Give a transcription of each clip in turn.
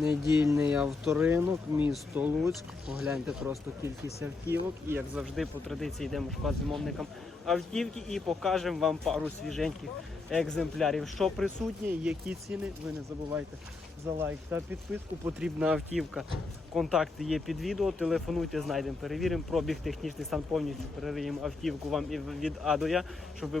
Недільний авторинок, місто Луцьк. Погляньте просто кількість автівок. І як завжди, по традиції йдемо шукати замовникам автівки і покажемо вам пару свіженьких екземплярів. Що присутні, які ціни. Ви не забувайте за лайк та підписку. Потрібна автівка. Контакти є під відео. Телефонуйте, знайдемо, перевіримо. Пробіг технічний стан повністю перериємо автівку вам і від А до Я, щоб ви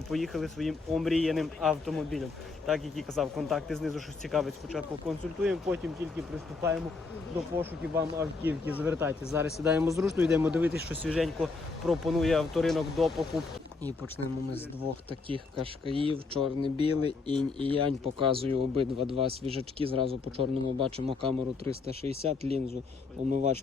поїхали своїм омріяним автомобілем. Так як і казав, контакти знизу щось цікавить. Спочатку консультуємо, потім тільки приступаємо до пошуків вам автівки. Звертайтесь. Зараз сідаємо зручно, йдемо дивитися, що свіженько пропонує авторинок до покупки. І почнемо ми з двох таких кашкаїв: чорний-білий, інь і янь. Показую обидва два свіжачки. Зразу по чорному бачимо камеру 360, лінзу, омивач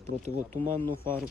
противотуманну фару.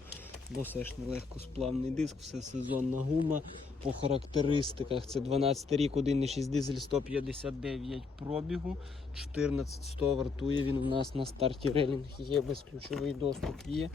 Бо все ж нелегкосплавний диск, все сезонна гума. По характеристиках це 12 рік, 1,6 дизель 159 пробігу, 14100 вартує він в нас на старті релінг є, безключовий доступ є.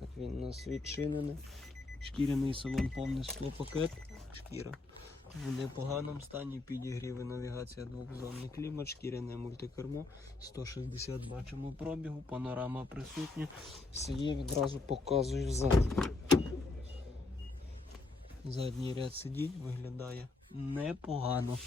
Так він у нас відчинений. Шкіряний салон повний склопакет. Шкіра в непоганому стані, підігріви навігація двохзонний клімат, шкіряне мультикермо, 160 бачимо пробігу, панорама присутня. Все відразу показую ззаді. Задній ряд сидінь виглядає непогано.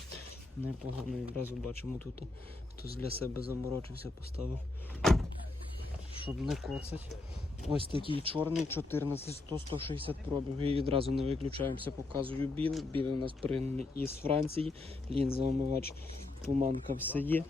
Непогано відразу бачимо тут. Хтось для себе заморочився, поставив, щоб не коцать. Ось такий чорний 14-160 пробігу. І відразу не виключаємося, показую білий. Білий у нас пригнаний із Франції. Лінза омивач, туманка все є.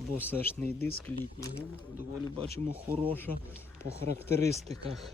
Босешний диск, літній. Доволі бачимо хороша по характеристиках.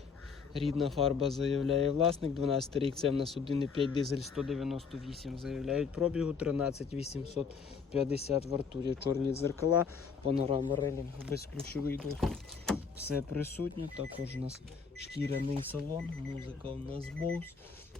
Рідна фарба заявляє власник. 12 рік це в нас 1,5 дизель 198. Заявляють пробігу 13 850 вартує. Чорні дзеркала, панорама релінгу, безключовий доступ. Все присутнє. Також у нас шкіряний салон, музика у нас Bose,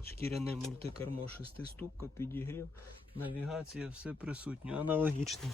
шкіряне мультикермо, шестиступка, підігрів, навігація, все присутнє. Аналогічно.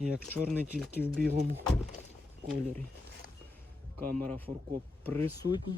Як чорний, тільки в білому кольорі. Камера форкоп присутні.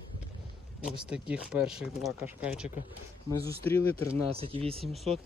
Ось таких перших два кашкайчика ми зустріли 13800.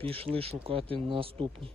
Пішли шукати наступні.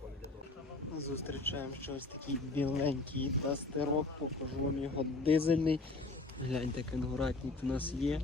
Зустрічаємо щось такий біленький дастерок, покажу вам його дизельний. Гляньте, кенгуратник у нас є,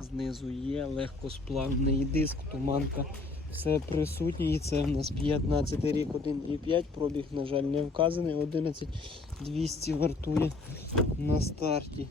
знизу є, легкосплавний диск, туманка. Все присутнє і це в нас 15 рік, 1,5, пробіг, на жаль, не вказаний, 11200 вартує на старті.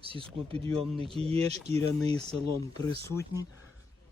Всі склопідйомники є, шкіряний салон присутній.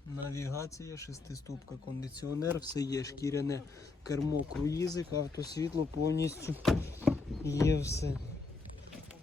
Навігація, шестиступка, кондиціонер, все є, шкіряне кермо, круїзик, автосвітло повністю є все.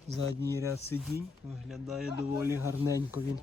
Задній ряд сидінь виглядає доволі гарненько він.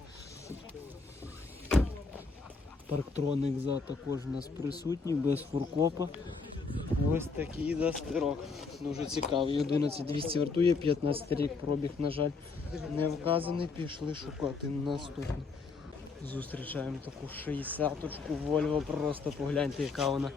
Парктроник за також у нас присутній, без фуркопа. Ось такий дастерок. Дуже цікавий. 11200 вартує, 15 рік пробіг, на жаль, не вказаний. Пішли шукати наступний. Зустрічаємо таку 60-очку Volvo, просто погляньте, яка вона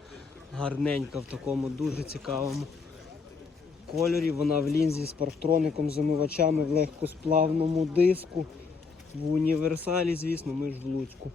гарненька в такому дуже цікавому кольорі. Вона в лінзі з парктроником, з омивачами в легкосплавному диску. В універсалі, звісно, ми ж в Луцьку.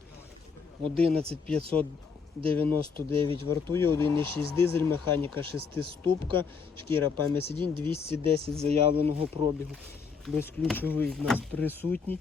11599 вартує, 1,6 дизель, механіка 6 ступка, шкіра пам'ять сидінь, 210 заявленого пробігу. Безключовий в нас присутній.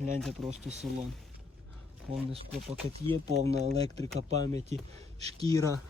Гляньте просто салон. Повний склопакет є, повна електрика пам'яті, шкіра,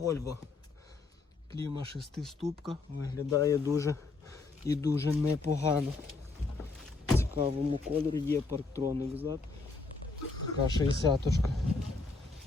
Volvo. Кліма шестиступка, виглядає дуже і дуже непогано. В цікавому кольорі є парктроник зад. Така 60-очка.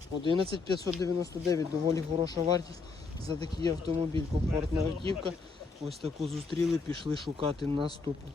11599, доволі хороша вартість за такий автомобіль, комфортна автівка. Ось таку зустріли, пішли шукати наступну.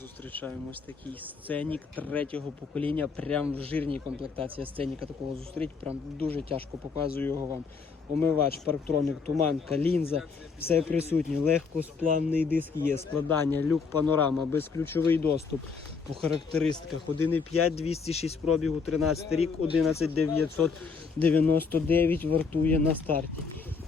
Зустрічаємо ось такий сценік третього покоління, прям в жирній комплектації сценіка такого зустріть. прям дуже тяжко показую його вам. Омивач, парктроник, туманка, лінза, все присутнє, легкосплавний диск є, складання, люк, панорама, безключовий доступ по характеристиках. 1,5, 206 пробігу, 13 рік, 11999 вартує на старті.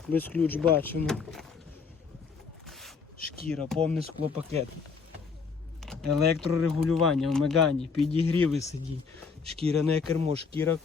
Без ключ бачимо. Шкіра, повний склопакет. Електрорегулювання в Мегані, підігріви сидінь, шкіряне кермо, шкіра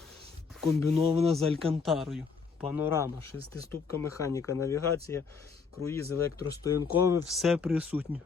комбінована з алькантарою. Панорама, шестиступка механіка, навігація, круїз електростоянковий, все присутнє.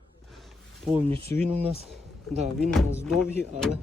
Повністю він у нас, да, він у нас довгий, але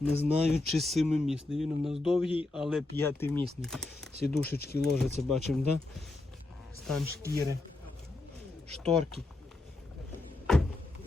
не знаю, чи семимісний. Він у нас довгий, але п'ятимісний. Сідушечки ложаться, бачимо, да? Стан шкіри, шторки,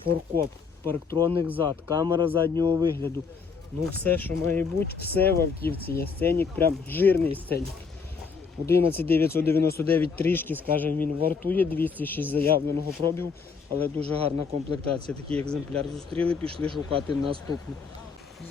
форкоп, парктроник зад, камера заднього вигляду. Ну все, що має бути, все в автівці є. Сценік прям жирний сценік. 11999 трішки, скажімо, він вартує 206 заявленого пробігу, але дуже гарна комплектація. Такий екземпляр зустріли, пішли шукати наступний.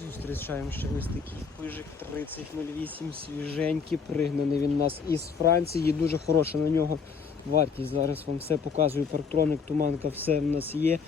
Зустрічаємо ще ось такий пижик 3008, свіженький, пригнаний він нас із Франції. Дуже хороша на нього вартість. Зараз вам все показую. Парктроник, туманка, все в нас є.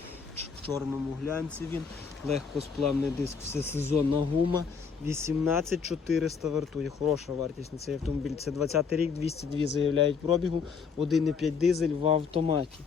В чорному глянці він. Легкосплавний диск, все сезонна гума. 18400 вартує. Хороша вартість на цей автомобіль. Це 20 рік, 202 заявляють пробігу, 1,5 дизель в автоматі.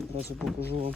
Одразу покажу вам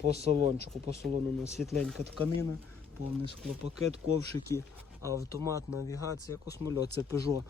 по салончику. По салону у нас світленька тканина, повний склопакет, ковшики, автомат, навігація, космольот, це Peugeot.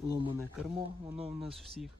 Ломане кермо, воно в нас всіх.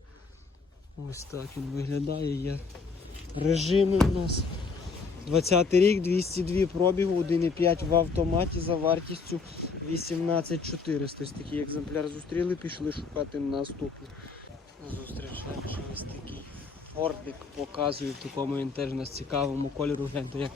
Ось так він виглядає. Є режими в нас. 20 рік, 202 пробігу, 1,5 в автоматі за вартістю 18400. Ось такий екземпляр зустріли, пішли шукати наступний. Зустрічаємо ще ось такий фордик, показую в такому він теж у нас цікавому кольору. Гляньте, як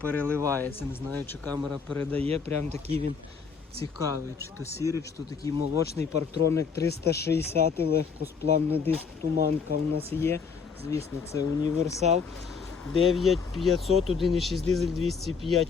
переливається. Не знаю, чи камера передає. Прям такий він цікавий. Чи то сірий, чи то такий молочний парктроник 360 легкосплавний диск, туманка у нас є. Звісно, це універсал. 9500, 1,6 дизель 205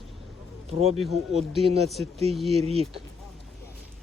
пробігу 11 рік.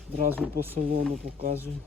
Одразу по салону показую.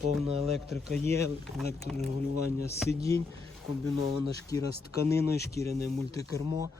Повна електрика є, електрорегулювання сидінь, комбінована шкіра з тканиною, шкіряне мультикермо,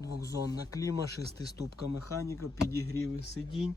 двохзонна кліма, шестиступка механіка, підігріви сидінь.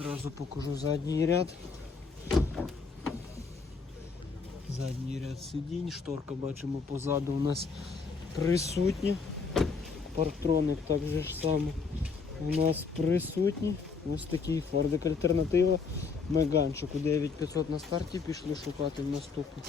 Одразу покажу задній ряд. Задній ряд сидінь, шторка бачимо позаду у нас присутні. Парктроник так же ж само у нас присутній. Ось такий Фордик альтернатива. Меганчику 9500 на старті пішли шукати наступний.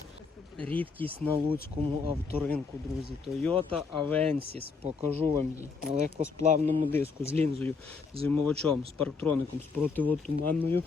Рідкість на луцькому авторинку, друзі. Toyota Avensis. Покажу вам її. На легкосплавному диску з лінзою, з зимовичом, з парктроником, з противотуманною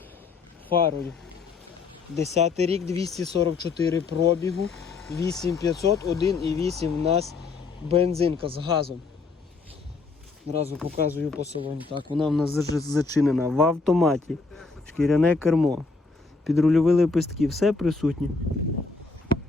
фарою. 10 рік, 244 пробігу, 8500, 1,8 в нас бензинка з газом. Одразу показую по салоні. Так, вона в нас зачинена в автоматі. Шкіряне кермо. Підрульові лепестки, все присутнє.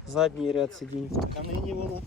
Задній ряд сидінь в тканині вона.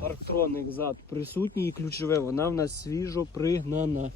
Парктроник зад присутній і ключове, вона в нас свіжо пригнана.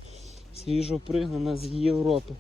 Свіжо пригнана з Європи.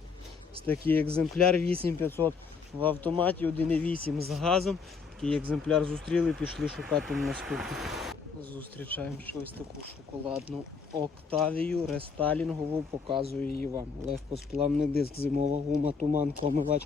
Ось такий екземпляр 8500 в автоматі, 1,8 з газом. Такий екземпляр зустріли, пішли шукати наступний. Зустрічаємо щось таку шоколадну Октавію рестайлінгову, показую її вам. Легкосплавний диск, зимова гума, туман, комивач,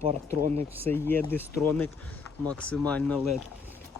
парктроник, все є, дистроник, максимальна LED.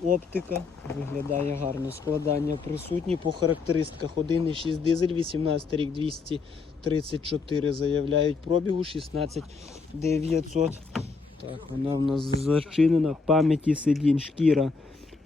Оптика виглядає гарно. Складання присутні по характеристиках 1,6 дизель, 18 рік 234 заявляють пробігу, 16 900. Так, вона в нас зачинена. Пам'яті сидінь, шкіра,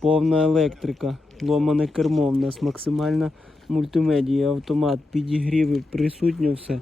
повна електрика, ломане кермо. У нас максимальна мультимедія, автомат, підігріви, присутнє все.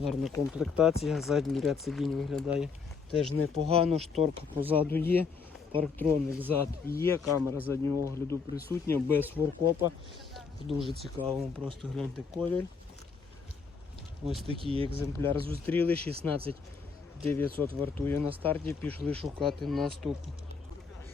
Гарна комплектація, задній ряд сидінь виглядає теж непогано, шторка позаду є, парктроник зад є, камера заднього огляду присутня, без форкопа. В дуже цікавому, просто гляньте колір. Ось такий екземпляр зустріли, 16 900 вартує на старті, пішли шукати наступний.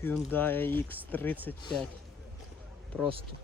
Hyundai X35. Просто.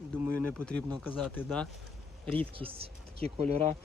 Думаю, не потрібно казати, да? Рідкість. Такі кольора.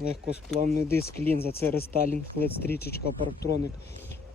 Легкосплавний диск, лінза, це рестайлінг, лед стрічечка, парктроник,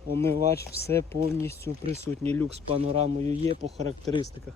омивач, все повністю присутнє. Люк з панорамою є по характеристиках.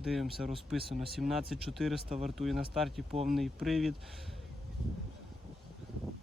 Дивимося, розписано. 17400 вартує на старті, повний привід.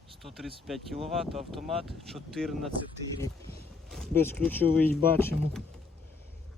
135 кВт, автомат 14 рік. Безключовий бачимо.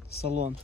Салон.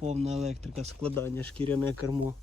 Повна електрика, складання, шкіряне кермо.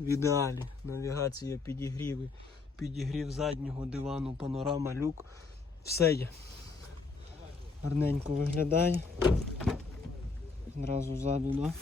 В ідеалі. Навігація, підігріви, підігрів заднього дивану, панорама, люк. Все є. Гарненько виглядає. Одразу ззаду, да?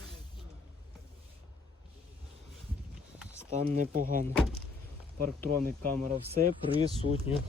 Стан непоганий. Парктроник, камера, все присутнє.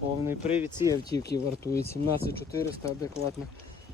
Повний привід цієї автівки вартує 17400 адекватно.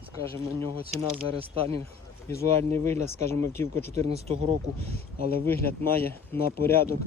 Скажемо, на нього ціна зараз станінг. Візуальний вигляд, скажімо, автівка 2014 року, але вигляд має на порядок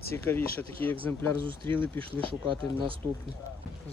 цікавіше. Такий екземпляр зустріли, пішли шукати наступний.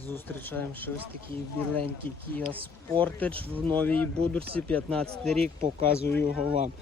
Зустрічаємо ще ось такий біленький Kia Sportage в новій будурці, 15 рік, показую його вам.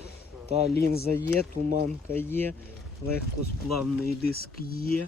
Та лінза є, туманка є, легкосплавний диск є,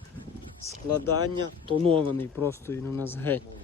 складання, тонований просто він у нас геть.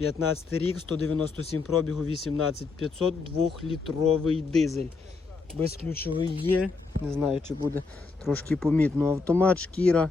15 рік, 197 пробігу, 18500, 2-літровий дизель. Безключовий є, не знаю, чи буде трошки помітно. Автомат, шкіра,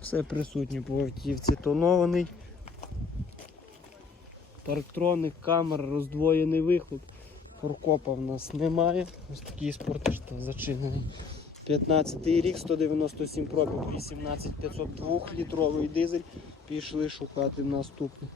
все присутнє по автівці. Тонований. Парктроник, камера, роздвоєний вихлоп. Форкопа в нас немає. Ось такий спортаж та зачинений. 15 рік, 197 пробіг, 18502 літровий дизель. Пішли шукати наступний.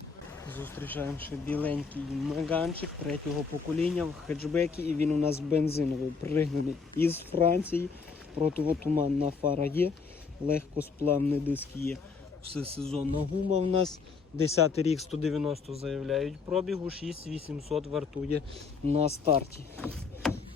Зустрічаємо ще біленький меганчик третього покоління в хеджбекі, і він у нас бензиновий, пригнаний із Франції. Противотуманна фара є, легкосплавний диск є. Все сезонна гума в нас. 10 рік 190 заявляють пробігу, 6800 вартує на старті.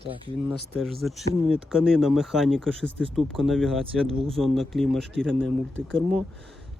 Так, він у нас теж зачинений. Тканина, механіка, шестиступка, навігація, двохзонна кліма, шкіряне мультикермо.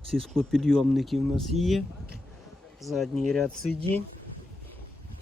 Всі склопідйомники в нас є. Задній ряд сидінь.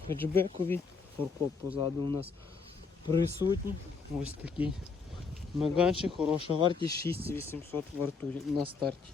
Хетчбекові. Форкоп позаду у нас присутній. Ось такий меганчик, хороша вартість 6800 вартує на старті.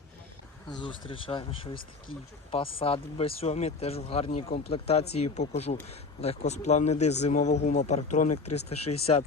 Зустрічаємо щось такий Passat B7, теж в гарній комплектації покажу. Легкосплавний диск, зимова гума, парктроник 360,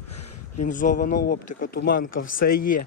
лінзована оптика, туманка, все є.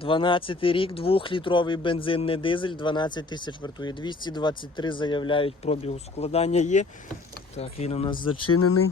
12 рік, 2-літровий бензинний дизель, 12 тисяч вартує. 223 заявляють пробігу складання є. Так, він у нас зачинений.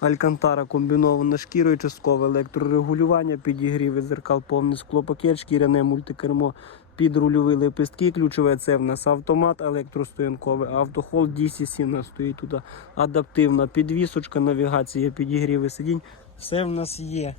Алькантара комбінована шкірою, часткове електрорегулювання, підігріви зеркал, повний склопакет, шкіряне мультикермо, підрульові лепестки, ключове це в нас автомат, електростоянковий, автохол, DCC у нас стоїть туди, адаптивна підвісочка, навігація, підігріви сидінь. Все в нас є.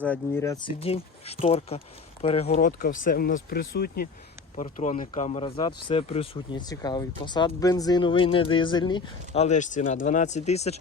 Задній ряд сидінь, шторка, перегородка, все в нас присутнє. Партрони, камера зад, все присутнє. Цікавий посад, бензиновий, не дизельний, але ж ціна 12 тисяч.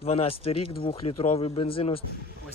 12 рік, 2-літровий бензин. Ось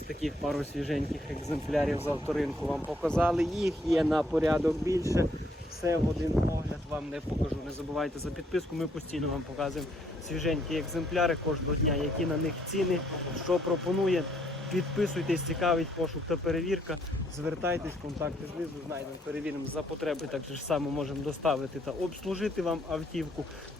таких пару свіженьких екземплярів з авторинку вам показали. Їх є на порядок більше. Все в один погляд вам не покажу. Не забувайте за підписку. Ми постійно вам показуємо свіженькі екземпляри кожного дня, які на них ціни, що пропонує. Підписуйтесь, цікавить пошук та перевірка. Звертайтесь, контакти знизу знайдемо, перевіримо за потреби. Так же само можемо доставити та обслужити вам автівку.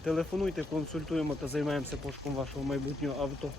Телефонуйте, консультуємо та займаємося пошуком вашого майбутнього авто.